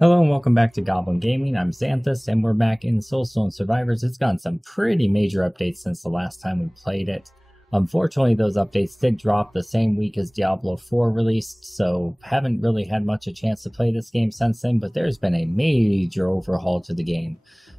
Hello and welcome back to Goblin Gaming. I'm Xanthus and we're back in Soulstone Survivors. It's gotten some pretty major updates since the last time we played it. Unfortunately, those updates did drop the same week as Diablo 4 released, so haven't really had much a chance to play this game since then, but there's been a major overhaul to the game.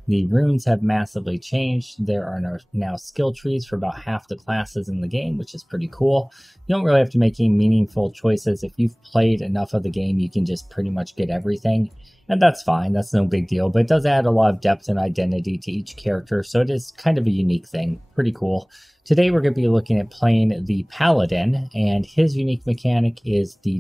The runes have massively changed. There are now skill trees for about half the classes in the game, which is pretty cool. You don't really have to make any meaningful choices. If you've played enough of the game, you can just pretty much get everything. And that's fine, that's no big deal, but it does add a lot of depth and identity to each character, so it is kind of a unique thing. Pretty cool. Today we're going to be looking at playing the Paladin, and his unique mechanic is the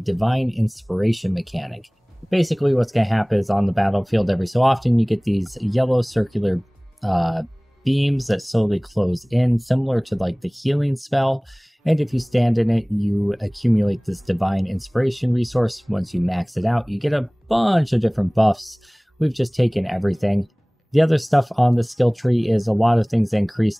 Divine Inspiration mechanic basically what's going to happen is on the battlefield every so often you get these yellow circular uh, beams that slowly close in similar to like the healing spell and if you stand in it you accumulate this divine inspiration resource once you max it out you get a bunch of different buffs we've just taken everything the other stuff on the skill tree is a lot of things that increase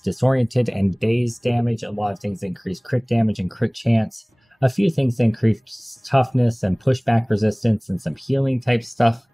disoriented and dazed damage a lot of things that increase crit damage and crit chance a few things to increase toughness and pushback resistance and some healing type stuff.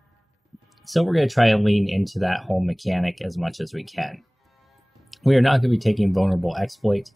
So we're going to try and lean into that whole mechanic as much as we can. We are not going to be taking vulnerable exploit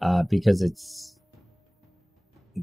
uh, because it's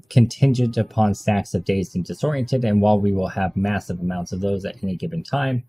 contingent upon stacks of dazed and disoriented, and while we will have massive amounts of those at any given time,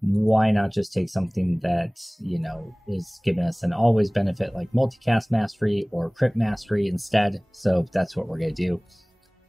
why not just take something that you know is giving us an always benefit like multicast mastery or crit mastery instead? So that's what we're going to do.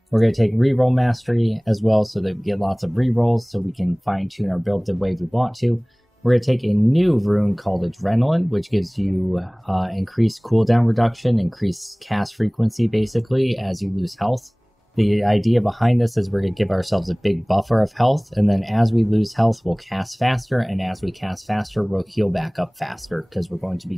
We're going to take reroll mastery as well so that we get lots of rerolls so we can fine tune our build the way we want to we're going to take a new rune called adrenaline which gives you uh, increased cooldown reduction increased cast frequency basically as you lose health the idea behind this is we're going to give ourselves a big buffer of health, and then as we lose health, we'll cast faster, and as we cast faster, we'll heal back up faster because we're going to be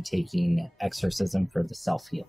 taking Exorcism for the self healing.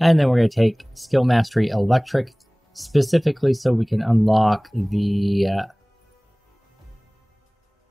And then we're going to take Skill Mastery Electric, specifically so we can unlock the uh,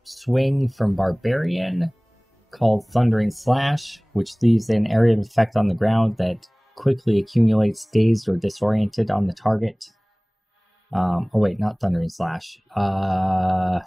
swing from Barbarian called Thundering Slash, which leaves an area of effect on the ground that quickly accumulates dazed or disoriented on the target. Um, oh wait, not Thundering Slash. Uh,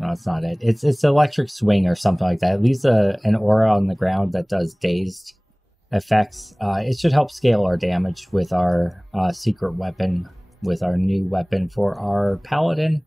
no, it's not it. It's it's Electric Swing or something like that. It leaves a, an aura on the ground that does dazed effects. Uh, it should help scale our damage with our uh, secret weapon, with our new weapon for our Paladin,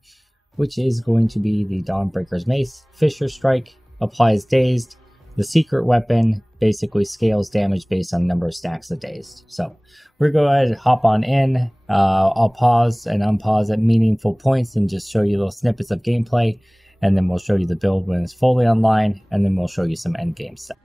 which is going to be the Dawnbreaker's Mace. Fisher Strike applies dazed. The secret weapon basically scales damage based on number of stacks of dazed. So we're going to go ahead and hop on in. Uh, I'll pause and unpause at meaningful points and just show you little snippets of gameplay. And then we'll show you the build when it's fully online. And then we'll show you some endgame stuff.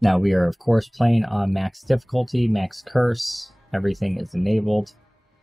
Now we are of course playing on max difficulty, max curse. Everything is enabled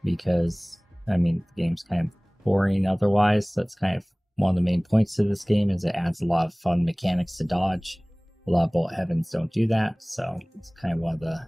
because I mean the game's kind of boring otherwise. That's kind of one of the main points to this game is it adds a lot of fun mechanics to dodge. A lot of bullet heavens don't do that so it's kind of one of the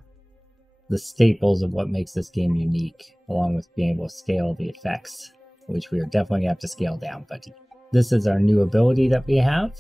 the staples of what makes this game unique along with being able to scale the effects which we are definitely to have to scale down but this is our new ability that we have.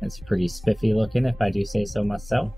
It's pretty spiffy looking if i do say so myself.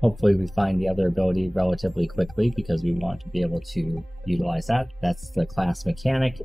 Hopefully we find the other ability relatively quickly because we want to be able to utilize that. That's the class mechanic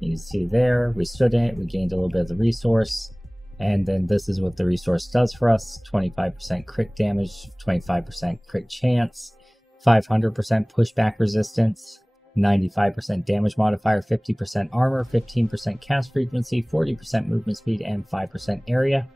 you see there we stood in it we gained a little bit of the resource and then this is what the resource does for us 25% crit damage, 25% crit chance, 500% pushback resistance, 95% damage modifier, 50% armor, 15% cast frequency, 40% movement speed, and 5% area.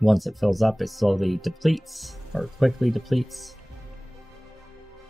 Once it fills up, it slowly depletes or quickly depletes.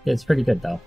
It's pretty good though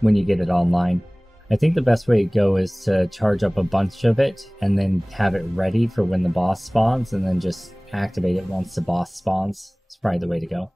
when you get it online. I think the best way to go is to charge up a bunch of it and then have it ready for when the boss spawns and then just activate it once the boss spawns. It's probably the way to go.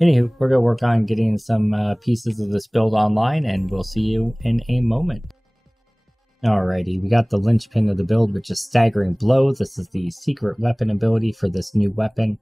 Anywho, we're going to work on getting some uh, pieces of this build online and we'll see you in a moment. Alrighty, we got the linchpin of the build, which is Staggering Blow. This is the secret weapon ability for this new weapon.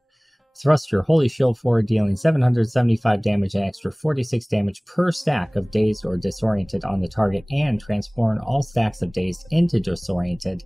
Thrust your Holy Shield forward, dealing 775 damage and extra 46 damage per stack of Dazed or Disoriented on the target, and transform all stacks of Dazed into Disoriented,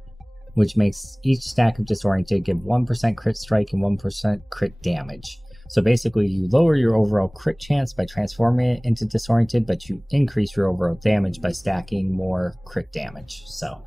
which makes each stack of Disoriented give 1% crit strike and 1% crit damage. So basically, you lower your overall crit chance by transforming it into Disoriented, but you increase your overall damage by stacking more crit damage. So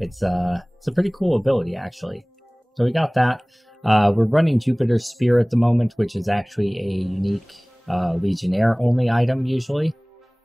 It's uh it's a pretty cool ability actually. So we got that. Uh, we're running Jupiter's Spear at the moment, which is actually a unique uh, Legionnaire only item usually,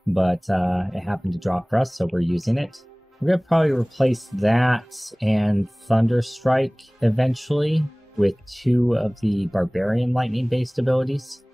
but uh, it happened to drop for us, so we're using it. We're gonna probably replace that and Thunderstrike eventually with two of the Barbarian Lightning based abilities,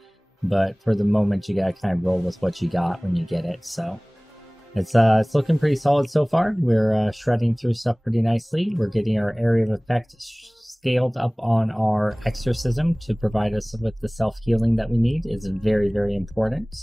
but for the moment you gotta kind of roll with what you got when you get it. So it's uh, it's looking pretty solid so far. We're uh, shredding through stuff pretty nicely. We're getting our area of effect scaled up on our exorcism to provide us with the self healing that we need. is very very important.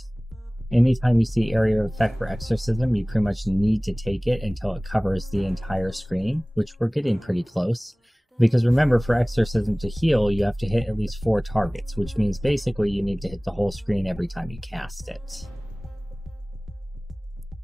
Anytime you see area of effect for exorcism, you pretty much need to take it until it covers the entire screen, which we're getting pretty close. Because remember, for exorcism to heal, you have to hit at least four targets, which means basically you need to hit the whole screen every time you cast it.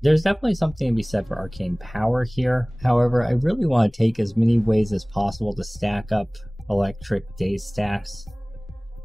There's definitely something to be said for arcane power here. However, I really want to take as many ways as possible to stack up electric daze stacks.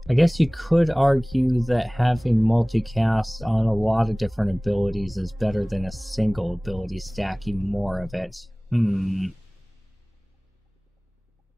I guess you could argue that having multicast on a lot of different abilities is better than a single ability stacking more of it. Hmm.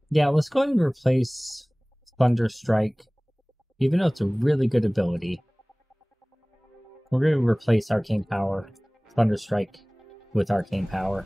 Yeah, let's go ahead and replace Thunderstrike. Even though it's a really good ability. We're going to replace Arcane Power Thunderstrike with Arcane Power.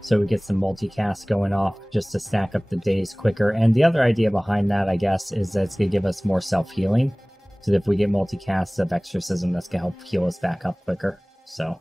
So we get some multicast going off just to stack up the daze quicker. And the other idea behind that, I guess, is that it's going to give us more self-healing. So if we get multicasts of Exorcism, that's going to help heal us back up quicker. So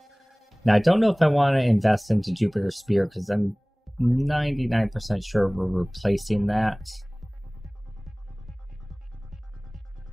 now I don't know if I want to invest into Jupiter Spear because I'm 99% sure we're replacing that.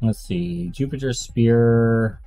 Let's see, Jupiter Spear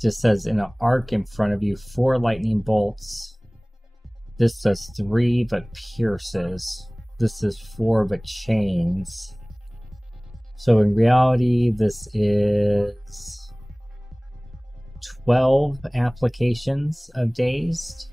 just says in an arc in front of you, four lightning bolts. This says three but pierces. This is four but chains. So in reality, this is 12 applications of dazed.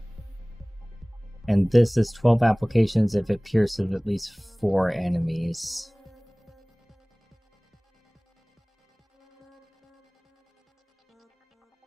And this is 12 applications if it pierces at least four enemies.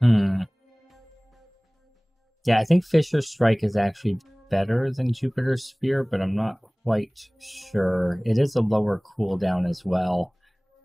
Hmm. Yeah, I think Fisher Strike is actually better than Jupiter's Spear, but I'm not quite sure. It is a lower cooldown as well.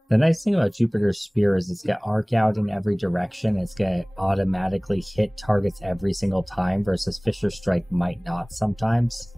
The nice thing about Jupiter's Spear is it's got arc out in every direction. It's going to automatically hit targets every single time versus Fisher Strike might not sometimes.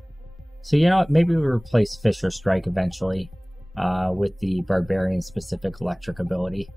So you know what, maybe we replace Fisher Strike eventually uh, with the Barbarian specific electric ability.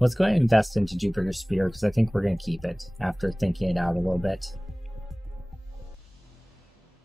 Let's go ahead and invest into Jupiter Spear because I think we're going to keep it after thinking it out a little bit.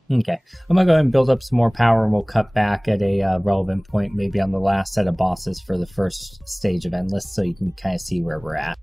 Okay, I'm going to go ahead and build up some more power and we'll cut back at a uh, relevant point, maybe on the last set of bosses for the first stage of Endless so you can kind of see where we're at.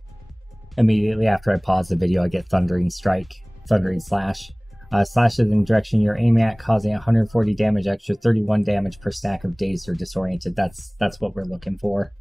Immediately after I pause the video, I get Thundering Strike, Thundering Slash. Uh, slashes in the direction you're aiming at, causing 140 damage extra, 31 damage per stack of dazed or disoriented. That's that's what we're looking for.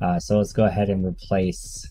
Uh, so let's go ahead and replace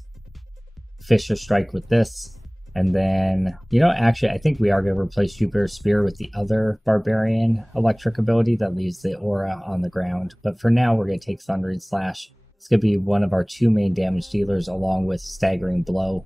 Fisher Strike with this. And then, you know, actually, I think we are going to replace Jupiter Spear with the other Barbarian electric ability that leaves the aura on the ground. But for now, we're going to take Thundering Slash. It's going to be one of our two main damage dealers along with Staggering Blow.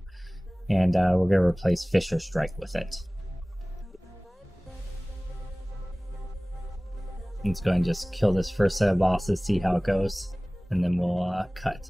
And uh, we're going to replace Fisher Strike with it. Let's go and just kill this first set of bosses, see how it goes and then we'll uh, cut.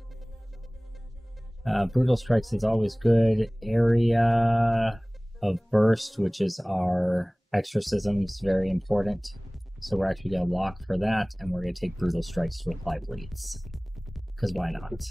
Uh, Brutal Strikes is always good. Area of Burst, which is our exorcism, is very important. So we're actually going to lock for that, and we're going to take Brutal Strikes to apply bleeds. Because why not?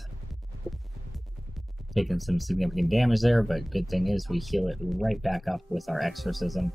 Taking some significant damage there, but good thing is we heal it right back up with our exorcism.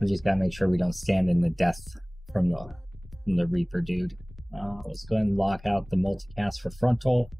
We just got to make sure we don't stand in the death from the, from the Reaper dude. Uh, let's go ahead and lock out the multicast for frontal.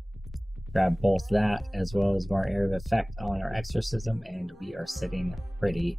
Grab both that as well as more area of effect on our exorcism, and we are sitting pretty.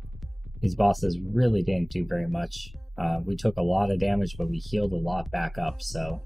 These bosses really didn't do very much. Uh, we took a lot of damage, but we healed a lot back up, so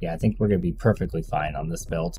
yeah, I think we're going to be perfectly fine on this build.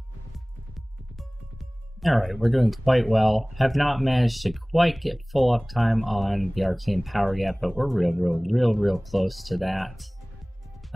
Alright, we're doing quite well. Have not managed to quite get full uptime on the arcane power yet, but we're real, real, real, real close to that.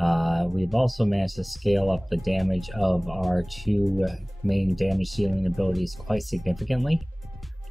Uh, we've also managed to scale up the damage of our two main damage dealing abilities quite significantly.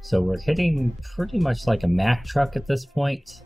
So we're hitting pretty much like a Mack truck at this point.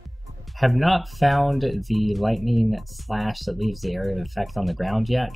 Have not found the lightning slash that leaves the area of effect on the ground yet.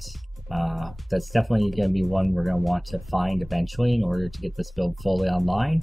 Uh, that's definitely going to be one we're going to want to find eventually in order to get this build fully online.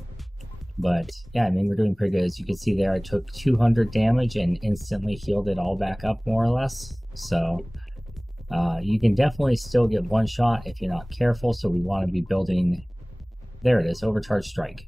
But yeah, I mean, we're doing pretty good. As you can see there, I took 200 damage and instantly healed it all back up more or less. So uh, you can definitely still get one shot if you're not careful. So we want to be building, there it is, overcharge strike.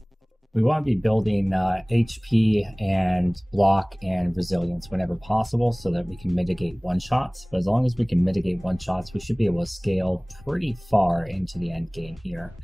We want to be building uh, HP and block and resilience whenever possible so that we can mitigate one shots. But as long as we can mitigate one shots, we should be able to scale pretty far into the end game here.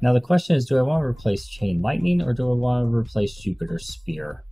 Now the question is, do I want to replace Chain Lightning or do I want to replace Jupiter Spear?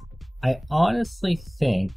I honestly think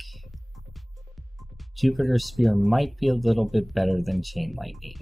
Jupiter Spear might be a little bit better than Chain Lightning.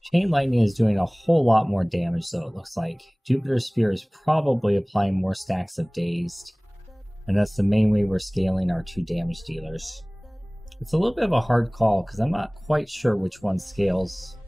Chain Lightning is doing a whole lot more damage though, it looks like. Jupiter's Spear is probably applying more stacks of Dazed, and that's the main way we're scaling our two damage dealers. It's a little bit of a hard call because I'm not quite sure which one scales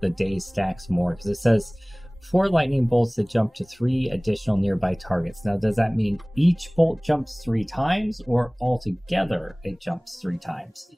the day stacks more because it says four lightning bolts that jump to three additional nearby targets. Now, does that mean each bolt jumps three times or altogether it jumps three times?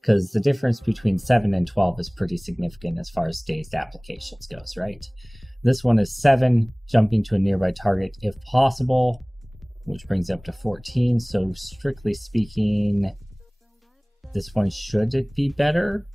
Because the difference between 7 and 12 is pretty significant as far as dazed applications goes, right? This one is 7, jumping to a nearby target if possible, which brings up to 14. So strictly speaking, this one should be better,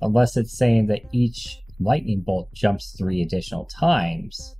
unless it's saying that each lightning bolt jumps three additional times,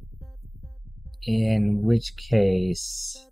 in which case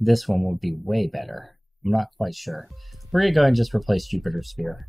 this one would be way better. I'm not quite sure. We're going to go and just replace Jupiter Spear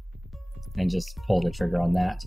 and just pull the trigger on that.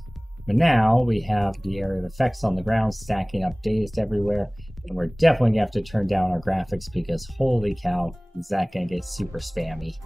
But now we have the area of effects on the ground stacking up dazed everywhere. And we're definitely going to have to turn down our graphics because holy cow, is that going to get super spammy.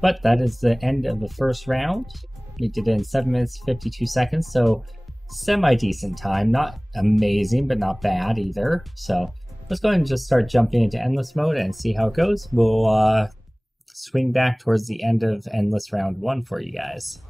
But that is the end of the first round. We did it in 7 minutes 52 seconds, so semi-decent time. Not amazing, but not bad either. So let's go ahead and just start jumping into Endless mode and see how it goes. We'll uh, swing back towards the end of Endless round 1 for you guys.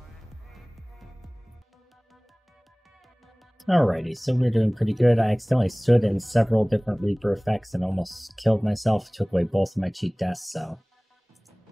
Alrighty, so we're doing pretty good. I accidentally stood in several different Reaper effects and almost killed myself. Took away both of my cheat deaths, so...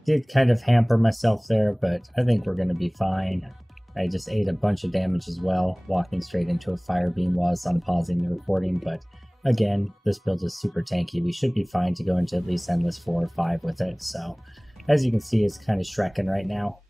Did kind of hamper myself there, but I think we're going to be fine. I just ate a bunch of damage as well, walking straight into a fire beam while I was unpausing the recording, but again, this build is super tanky. We should be fine to go into at least Endless 4 or 5 with it, so... As you can see, it's kind of Shrekin right now.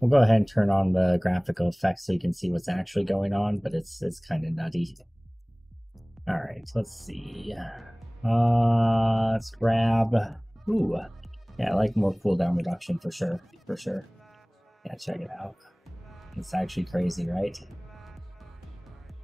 We'll go ahead and turn on the graphical effects so you can see what's actually going on, but it's it's kind of nutty. All right, let's see. Uh, let's grab. Ooh, yeah, I like more cooldown reduction for sure, for sure. Yeah, check it out. It's actually crazy, right?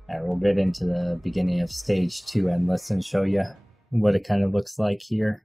All right, we'll get into the beginning of stage two endless and show you what it kind of looks like here.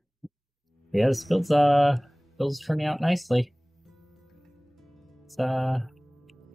But yeah, this build's uh build's turning out nicely it's uh,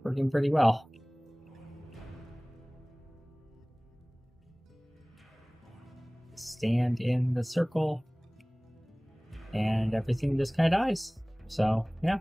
working pretty well. Stand in the circle, and everything just kind of dies. So, yeah.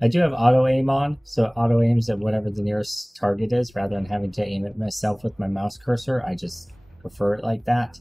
I do have auto aim on, so auto aims at whatever the nearest target is rather than having to aim it myself with my mouse cursor. I just prefer it like that.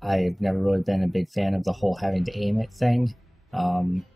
I've never really been a big fan of the whole having to aim it thing. Um,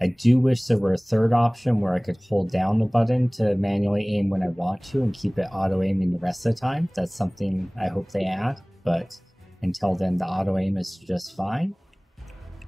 I do wish there were a third option where I could hold down the button to manually aim when I want to and keep it auto aiming the rest of the time. That's something I hope they add, but until then, the auto aim is just fine.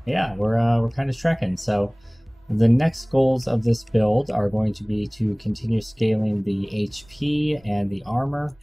Yeah, we're uh, we're kind of trekking. So the next goals of this build are going to be to continue scaling the HP and the armor,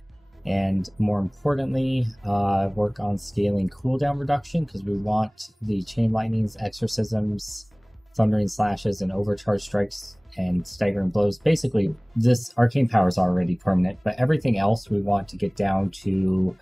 and more importantly, uh, work on scaling cooldown reduction because we want the chain lightnings, exorcisms, Thundering Slashes and Overcharge Strikes and Staggering Blows. Basically, this Arcane Power is already permanent, but everything else we want to get down to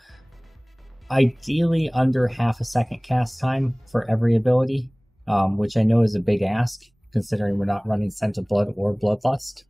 ideally under half a second cast time for every ability, um, which I know is a big ask considering we're not running Scent of Blood or Bloodlust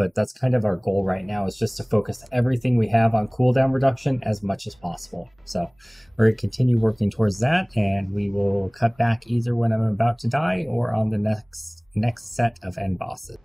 but that's kind of our goal right now is just to focus everything we have on cooldown reduction as much as possible. So we're going to continue working towards that and we will cut back either when I'm about to die or on the next next set of end bosses.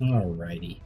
Alrighty.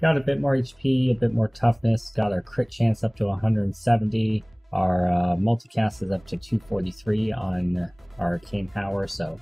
Got a bit more HP, a bit more toughness, got our crit chance up to 170. Our uh, multicast is up to 243 on our arcane power, so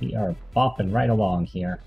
we are bopping right along here.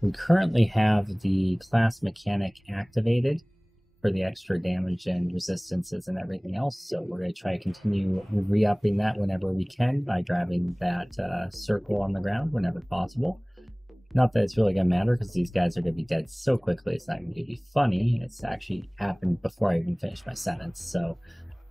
We currently have the class mechanic activated for the extra damage and resistances and everything else, so we're going to try to continue re-upping that whenever we can by driving that uh, circle on the ground whenever possible. Not that it's really going to matter because these guys are going to be dead so quickly it's not going to be funny. It's actually happened before I even finished my sentence, so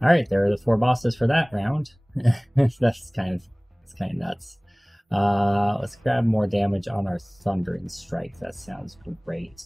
Alright, there are the four bosses for that round. That's kind of, it's kind of nuts. Uh, let's grab more damage on our Thundering Strike. That sounds great.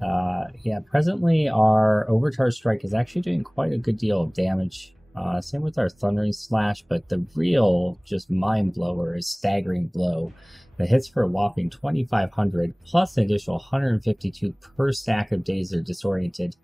Uh, yeah, presently our Overcharge Strike is actually doing quite a good deal of damage. Uh, same with our Thundering Slash, but the real just mind blower is Staggering Blow. That hits for a whopping 2500 plus an additional 152 per stack of days they're disoriented.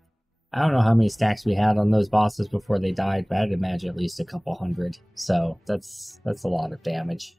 I don't know how many stacks we had on those bosses before they died, but I'd imagine at least a couple hundred. So that's that's a lot of damage.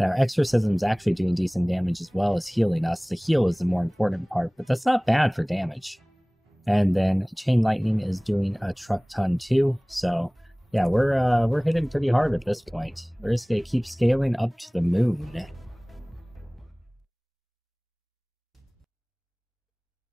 Our exorcism is actually doing decent damage as well as healing us. The heal is the more important part, but that's not bad for damage. And then chain lightning is doing a truck ton too. So yeah, we're uh, we're hitting pretty hard at this point. We're just gonna keep scaling up to the moon.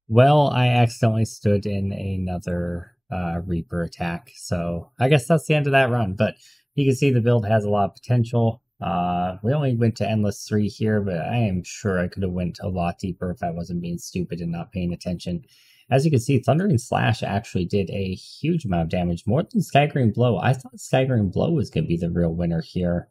Well, I accidentally stood in another uh, Reaper attack, so I guess that's the end of that run. But you can see the build has a lot of potential. Uh, we only went to Endless 3 here, but I am sure I could have went a lot deeper if I wasn't being stupid and not paying attention. As you can see, Thundering Slash actually did a huge amount of damage, more than Staggering Blow. I thought Staggering Blow was going to be the real winner here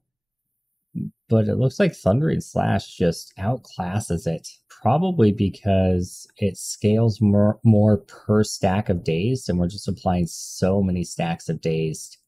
but it looks like Thundering Slash just outclasses it. Probably because it scales more, more per stack of dazed, and we're just applying so many stacks of dazed.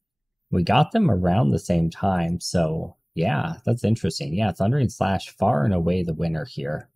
We got them around the same time, so yeah, that's interesting. Yeah, Thundering Slash far and away the winner here.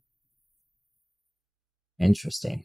Interesting.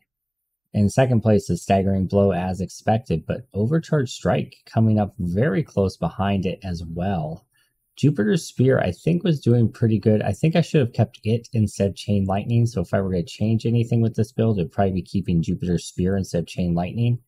In second place is Staggering Blow as expected, but Overcharge Strike coming up very close behind it as well. Jupiter's Spear, I think, was doing pretty good. I think I should have kept it instead Chain Lightning. So if I were going to change anything with this build, it'd probably be keeping Jupiter's Spear instead of Chain Lightning.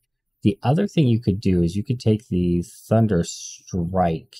The other thing you could do is you could take the Thunder Strike,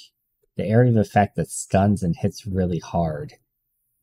the area of effect that stuns and hits really hard.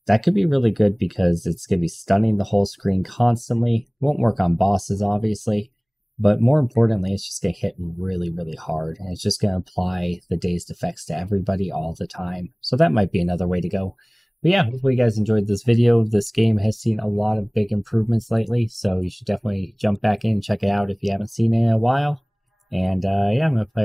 That could be really good because it's going to be stunning the whole screen constantly. Won't work on bosses, obviously. But more importantly, it's just going to hit really, really hard. And it's just going to apply the dazed effects to everybody all the time. So that might be another way to go. But yeah, hopefully you guys enjoyed this video. This game has seen a lot of big improvements lately. So you should definitely jump back in and check it out if you haven't seen it in a while. And uh, yeah, I'm going to play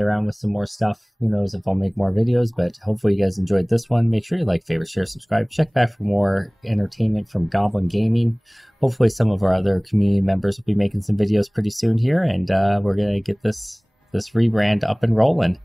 around with some more stuff. Who knows if I'll make more videos, but hopefully you guys enjoyed this one. Make sure you like, favorite, share, subscribe. Check back for more entertainment from Goblin Gaming. Hopefully some of our other community members will be making some videos pretty soon here, and uh, we're going to get this, this rebrand up and rolling.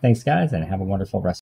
Thanks, guys, and have a wonderful rest